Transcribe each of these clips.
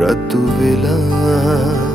රතු වෙලා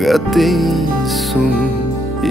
ගතෙසුම්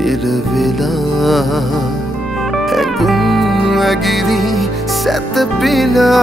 ඉරවෙලා. ඇගුම් ඇගිරි සැතපිලා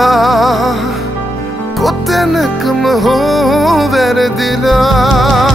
කොතැනකම හෝ වැරදිලා.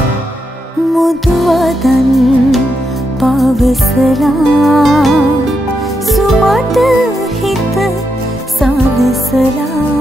මුදුවදන් පවසලා සුමට හිත සලසලා.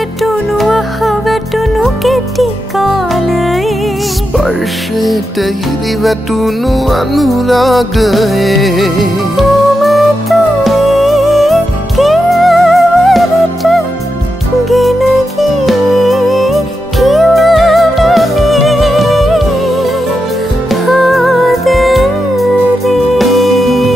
ගැටුණු අහවැටුණු කෙටි කාලයේ. ස්පර්ශයට හිරිවැටුණු අනුරාගයේ.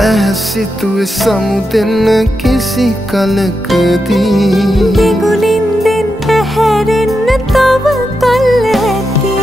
නැසිතුවේ සමු දෙන්න කිසි කලකදී. දෙගුලින් දෙන්න හැරෙන්න තව කල් ඇති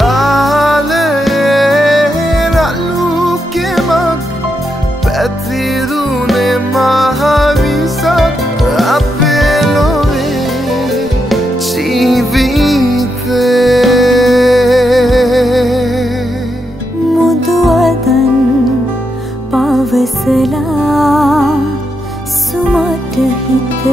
කාලයේ රල්ලුකෙමක් පැතිරුණේ මහවිසක්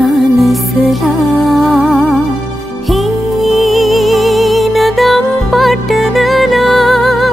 සනසලා හීනදම් පටනලා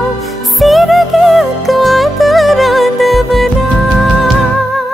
සිරගේ කාතරඳවලා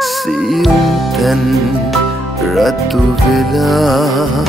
සියුම් තැන් රතු වෙලා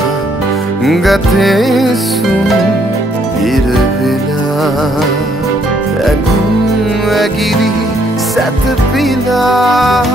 ගතේ සුම් ඉරවෙලා ඇගුම් ඇගිරි සැතපිලා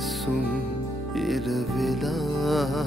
සුම් ඉරවෙලා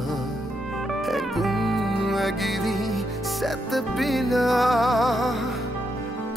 ඇගුම් ඇගිරි සැතපිලා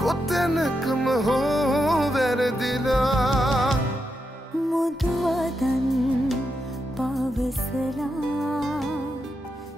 කොතැනකම හෝ වැරදිලා මුදුවදන් පවසලා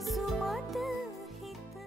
සුමට හිත